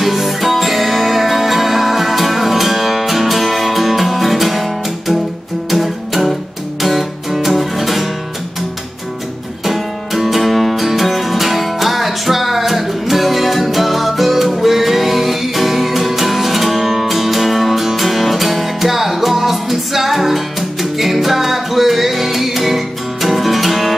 Deus.